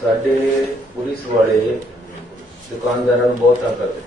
ਸਾਡੇ ਪੁਲਿਸ ਵਾਲੇ ਦੁਕਾਨਦਾਰਾਂ ਨੂੰ ਬਹੁਤ ਤੰਗ ਕਰਦੇ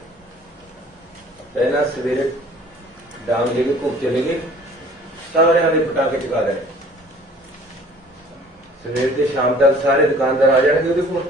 ਪਹਿਲਾਂ ਸਵੇਰੇ ਡਾਂਗ ਦੇ ਕੇ ਘੁੱਪ ਚਲੇ ਗਏ, ਸਾਰਿਆਂ ਦੇ ਪਟਾਕੇ ਚਕਾ ਦੇਣੇ ਸਵੇਰ ਤੇ ਸ਼ਾਮ ਤੱਕ ਸਾਰੇ ਦੁਕਾਨਦਾਰ ਆ ਜਾਣਗੇ ਉਹਦੇ ਕੋਲ।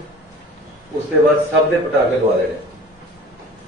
ਉਸ ਤੋਂ ਬਾਅਦ ਸਭ ਦੇ ਪਟਾਕੇ ਲਵਾ ਦੇਣੇ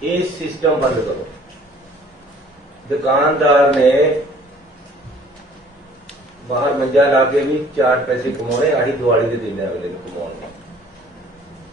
ਇਹ ਸਿਸਟਮ ਬੰਦ ਕਰੋ। ਦੁਕਾਨਦਾਰ ਨੇ ਬਾਹਰ ਮੰਜਾ ਲਾ ਕੇ ਵੀ ਚਾਰ ਪੈਸੇ ਕਮਾਉਣੇ, ਆਹੀ ਦਿਵਾਲੀ ਦੇ ਦਿਨ ਅਗਲੇ ਨੂੰ ਕਮਾਉਣੇ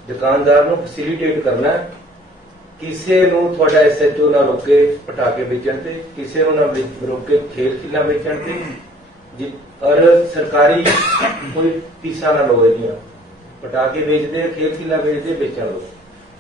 ਦੁਕਾਨਦਾਰ ਨੂੰ ਫੈਸਿਲਿਟੇਟ ਕਰਨਾ ਹੈ। ਕਿਸੇ ਨੂੰ ਤੁਹਾਡਾ ਐਸਐਚਓ ਨਾ ਰੋਕੇ ਪਟਾਕੇ ਵੇਚਣ ਤੇ, ਕਿਸੇ ਨੂੰ ਨਾ ਰੋਕੇ ਖੇਲ ਖਿਲਾ ਵੇਚਣ ਤੇ ਔਰ ਸਰਕਾਰੀ ਕੋਈ ਫੀਸਾਂ ਨਾ ਲਓ ਇਹਦੀਆਂ। ਪਟਾਕੇ ਵੇਚਦੇ ਖੇਲ ਖਿਲਾ ਵੇਚਦੇ, ਵੇਚਣ ਲਓ।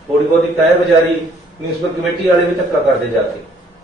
ਥੋੜੀ ਬਹੁਤੀ ਕਾਇ ਬਜ਼ਾਰੀ ਮਿਊਨਿਸਪਲ ਕਮੇਟੀ ਵਾਲੇ ਵੀ ਧੱਕਾ ਕਰਦੇ ਜਾ ਕੇ,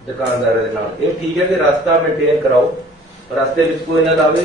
ਦੁਕਾਨਦਾਰਾਂ ਦੇ ਨਾਲ। ਇਹ ਠੀਕ ਹੈ ਕਿ ਰਸਤਾ ਮੇਨਟੇਨ ਕਰਾਓ। ਰਸਤੇ ਵਿੱਚ ਕੋਈ ਨਾ ਲਾਵੇ,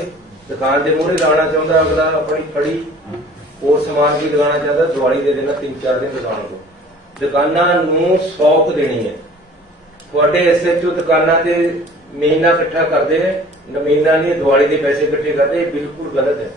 ਦੁਕਾਨ ਦੇ ਮੂਹਰੇ ਲਾਉਣਾ ਚਾਹੁੰਦਾ ਅਗਲਾ, ਆਪਣੀ ਖੜੀ ਹੋਰ ਸਮਾਨ ਵੀ ਲਗਾਉਣਾ ਚਾਹੁੰਦਾ, ਦਿਵਾਲੀ ਦੇ ਦਿਨ ਤਿੰਨ ਚਾਰ ਦਿਨ ਲਗਾਉਣ ਤੋਂ ਦੁਕਾਨਾਂ ਨੂੰ ਸੌਕ ਦੇਣੀ ਹੈ। ਤੁਹਾਡੇ ਐਸਐਚਓ ਦੁਕਾਨਾਂ ਤੇ ਮਹੀਨਾ ਇਕੱਠਾ ਕਰਦੇ ਨੇ ਮਹੀਨਾ ਨਹੀਂ, ਦਿਵਾਲੀ ਦੇ ਪੈਸੇ ਇਕੱਠੇ ਕਰਦੇ, ਇਹ ਬਿਲਕੁਲ ਗਲਤ ਹੈ।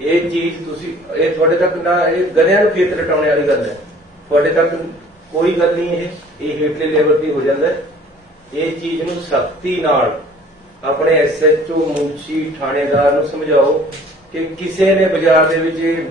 ਇਹ ਚੀਜ਼ ਤੁਸੀਂ, ਇਹ ਤੁਹਾਡੇ ਤੱਕ ਨਾ, ਇਹ ਗਧਿਆਂ ਨੂੰ ਖੇਤ ਰਟਾਉਣੇ ਵਾਲੀ ਗੱਲ ਹੈ। ਤੁਹਾਡੇ ਤੱਕ ਕੋਈ ਗੱਲ ਨਹੀਂ ਇਹ ਇਹ ਹੇਠਲੇ ਲੈਵਲ ਤੇ ਹੋ ਜਾਂਦਾ ਇਹ ਚੀਜ਼ ਨੂੰ ਸਖਤੀ ਨਾਲ ਆਪਣੇ ਐਸਐਚਓ ਮੁੰਸ਼ੀ ਥਾਣੇਦਾਰ ਨੂੰ ਸਮਝਾਓ। ਕਿ ਕਿਸੇ ਨੇ ਬਾਜ਼ਾਰ ਦੇ ਵਿੱਚ ਇਹ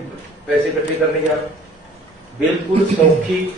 ਪੈਸੇ ਇਕੱਠੇ ਕਰਨੇ ਜਾਂ ਬਿਲਕੁਲ ਸੌਖੀ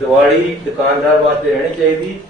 ਦੀਵਾਲੀ ਦੁਕਾਨਦਾਰ ਵਾਸਤੇ ਰਹਿਣੀ ਚਾਹੀਦੀ।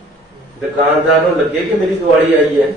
ਦੁਕਾਨਦਾਰ ਨੂੰ ਲੱਗੇ ਕਿ ਮੇਰੀ ਦੀਵਾਲੀ ਆਈ ਹੈ।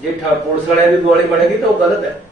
ਜੇ ਠਾ ਪੁਲਿਸ ਵਾਲਿਆਂ ਦੀ ਦੀਵਾਲੀ ਬਣੇਗੀ ਤਾਂ ਉਹ ਗਲਤ ਹੈ।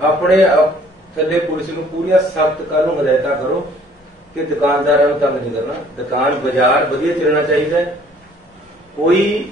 ਆਪਣੇ ਥੱਲੇ ਪੁਲਿਸ ਨੂੰ ਪੂਰੀਆਂ ਸਖਤ ਕਰਨ ਨੂੰ ਹਦਾਇਤਾਂ ਕਰੋ ਕਿ ਦੁਕਾਨਦਾਰਾਂ ਨੂੰ ਤੰਗ ਨਹੀਂ ਕਰਨਾ। ਦੁਕਾਨ ਬਾਜ਼ਾਰ ਵਧੀਆ ਚੱਲਣਾ ਚਾਹੀਦਾ ਕੋਈ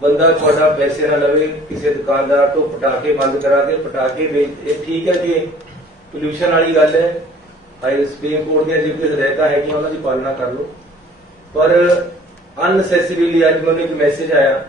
ਬੰਦਾ ਤੁਹਾਡਾ ਪੈਸੇ ਨਾ ਲਵੇ, ਕਿਸੇ ਦੁਕਾਨਦਾਰ ਤੋਂ ਪਟਾਕੇ ਬੰਦ ਕਰਾ ਕੇ, ਪਟਾਕੇ ਵੇਚ ਇਹ ਠੀਕ ਹੈ ਕਿ ਪੋਲੂਸ਼ਨ ਵਾਲੀ ਗੱਲ ਹੈ। ਹਾਈ ਸੁਪਰੀਮ ਕੋਰਟ ਦੀਆਂ ਜਿਹੜੀ ਹਦਾਇਤਾਂ ਹੈਗੀਆਂ, ਉਹਨਾਂ ਦੀ ਪਾਲਣਾ ਕਰ ਲਓ। ਪਰ ਅਨਸੈਸਰੀਲੀ ਅੱਜ ਮੈਨੂੰ ਇੱਕ ਮੈਸੇਜ ਆਇਆ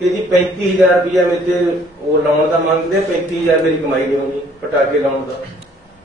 ਕਿ ਜੀ 35000 ਰੁਪਇਆ ਮੇਰੇ ਉਹ ਲਾਉਣ ਦਾ ਮੰਗਦੇ 35000 ਮੇਰੀ ਕਮਾਈ ਨਹੀਂ ਹੋਣੀ ਪਟਾਕੇ ਲਾਉਣ ਦਾ।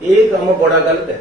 ਇਹ ਕੰਮ ਬੜਾ ਗਲਤ ਹੈ।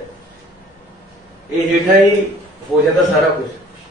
ਇਹ ਹੇਠਾਂ ਹੀ ਹੋ ਜਾਂਦਾ ਸਾਰਾ ਕੁਝ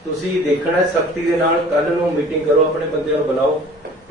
ਤੁਸੀਂ ਦੇਖਣਾ ਸਖਤੀ ਦੇ ਨਾਲ ਕੱਲ ਨੂੰ ਮੀਟਿੰਗ ਕਰੋ, ਆਪਣੇ ਬੰਦਿਆਂ ਨੂੰ ਬੁਲਾਓ,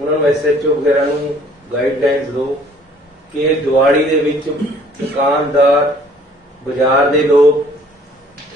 ਉਹਨਾਂ ਨੂੰ ਐਸਐਚਓ ਵਗੈਰਾ ਨੂੰ ਗਾਈਡਲਾਈਨਸ ਦਿਓ ਕਿ ਦਿਵਾਲੀ ਦੇ ਵਿੱਚ ਦੁਕਾਨਦਾਰ, ਬਾਜ਼ਾਰ ਦੇ ਲੋਕ,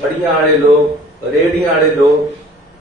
ਫੜੀਆਂ ਵਾਲੇ ਲੋਕ, ਰੇਹੜੀਆਂ ਵਾਲੇ ਲੋਕ,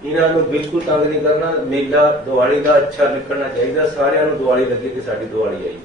ਇਹਨਾਂ ਨੂੰ ਬਿਲਕੁਲ ਤੰਗ ਨਹੀਂ ਕਰਨਾ, ਮੇਲਾ ਦੀਵਾਲੀ ਦਾ ਅੱਛਾ ਨਿਕਲਣਾ ਚਾਹੀਦਾ, ਸਾਰਿਆਂ ਨੂੰ ਦੀਵਾਲੀ ਲੱਗੇ ਕਿ ਸਾਡੀ ਦੀਵਾਲੀ ਆਈ।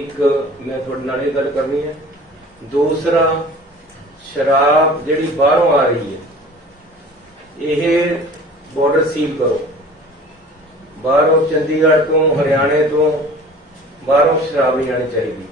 ਇੱਕ ਮੈਂ ਤੁਹਾਡੇ ਨਾਲ ਇਹ ਗੱਲ ਕਰਨੀ ਹੈ, ਦੂਸਰਾ, ਸ਼ਰਾਬ ਜਿਹੜੀ ਬਾਹਰੋਂ ਆ ਰਹੀ ਹੈ ਇਹ ਬਾਰਡਰ ਸੀਲ ਕਰੋ। ਬਾਹਰੋਂ ਚੰਡੀਗੜ੍ਹ ਤੋਂ, ਹਰਿਆਣੇ ਤੋਂ, ਬਾਹਰੋਂ ਸ਼ਰਾਬ ਨਹੀਂ ਆਣੀ ਚਾਹੀਦੀ।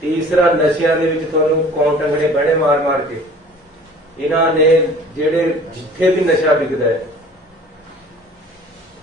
ਤੀਸਰਾ, ਨਸ਼ਿਆਂ ਦੇ ਵਿੱਚ ਤੁਹਾਨੂੰ ਕੌਣ ਟੰਗਣੇ ਬਹਿਣੇ ਮਾਰ ਮਾਰ ਕੇ? ਇਹਨਾਂ ਨੇ ਜਿਹੜੇ ਜਿੱਥੇ ਵੀ ਨਸ਼ਾ ਵਿਕਦਾ ਹੈ,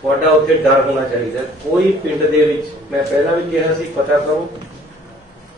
ਤੁਹਾਡਾ ਉੱਥੇ ਡਰ ਹੋਣਾ ਚਾਹੀਦਾ। ਹੈ। ਕੋਈ ਪਿੰਡ ਦੇ ਵਿੱਚ, ਮੈਂ ਪਹਿਲਾਂ ਵੀ ਕਿਹਾ ਸੀ, ਪਤਾ ਕਰੋ,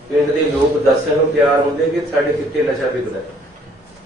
ਪਿੰਡ ਦੇ ਲੋਕ ਦੱਸਣ ਨੂੰ ਤਿਆਰ ਹੁੰਦੇ ਕਿ ਸਾਡੇ ਕਿੱਥੇ ਨਸ਼ਾ ਵਿਕਦਾ ਹੈ।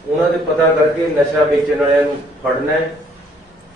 ਉਹਨਾਂ ਦੇ ਪਤਾ ਕਰਕੇ ਨਸ਼ਾ ਵੇਚਣ ਵਾਲਿਆਂ ਨੂੰ ਫੜਨਾ ਹੈ।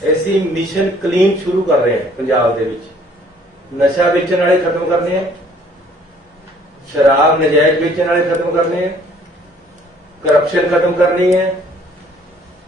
ਐਸੀ ਮਿਸ਼ਨ ਕਲੀਨ ਸ਼ੁਰੂ ਕਰ ਰਹੇ ਹਾਂ ਪੰਜਾਬ ਦੇ ਵਿੱਚ। ਨਸ਼ਾ ਵੇਚਣ ਵਾਲੇ ਖਤਮ ਕਰਨੇ ਆ ਸ਼ਰਾਬ ਨਜਾਇਜ਼ ਵੇਚਣ ਵਾਲੇ ਖਤਮ ਕਰਨੇ ਆ ਕਰਪਸ਼ਨ ਖਤਮ ਕਰਨੀ ਹੈ।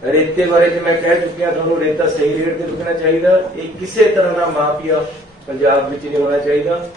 ਰੇਤੇ ਬਾਰੇ ਜੇ ਮੈਂ ਕਹਿ ਚੁੱਕਿਆ, ਤੁਹਾਨੂੰ ਰੇਤਾ ਸਹੀ ਰੇਟ ਤੇ ਵਿਕਣਾ ਚਾਹੀਦਾ। ਇਹ ਕਿਸੇ ਤਰ੍ਹਾਂ ਦਾ ਮਾਫੀਆ ਪੰਜਾਬ ਵਿੱਚ ਨਹੀਂ ਹੋਣਾ ਚਾਹੀਦਾ।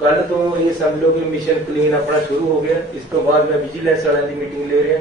ਕੱਲ ਤੋਂ ਇਹ ਸਮਝ ਲਓ ਕਿ ਮਿਸ਼ਨ ਕਲੀਨ ਆਪਣਾ ਸ਼ੁਰੂ ਹੋ ਗਿਆ। ਇਸ ਤੋਂ ਬਾਅਦ ਮੈਂ ਵਿਜੀਲੈਂਸ ਵਾਲਿਆਂ ਦੀ ਮੀਟਿੰਗ ਲੈ ਰਿਹਾ।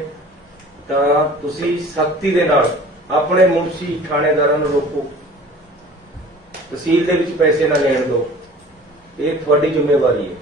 ਤਾਂ ਤੁਸੀਂ ਸਖਤੀ ਦੇ ਨਾਲ ਆਪਣੇ ਮੁਨਸ਼ੀ ਥਾਣੇਦਾਰਾਂ ਨੂੰ ਰੋਕੋ। ਤਹਿਸੀਲ ਦੇ ਵਿੱਚ ਪੈਸੇ ਨਾ ਲੈਣ ਦਿਓ। ਇਹ ਤੁਹਾਡੀ ਜ਼ਿੰਮੇਵਾਰੀ ਹੈ।